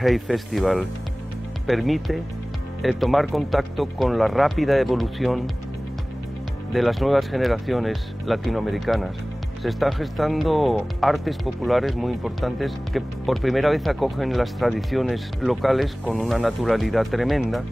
Hay Festival permite el tomar contacto con la rápida evolución de las nuevas generaciones latinoamericanas. Se están gestando artes populares muy importantes que por primera vez acogen las tradiciones locales con una naturalidad tremenda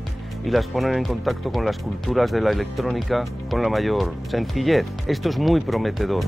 y las ponen en contacto con las culturas de la electrónica con la mayor sencillez. Esto es muy prometedor.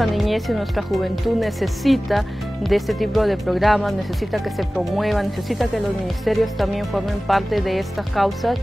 Y nuestra juventud necesita de este tipo de programas, necesita que se promuevan, necesita que los ministerios también formen parte de estas causas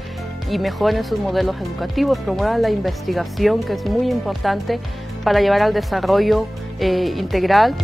y mejoren sus modelos educativos, promuevan la investigación que es muy importante para llevar al desarrollo eh, integral.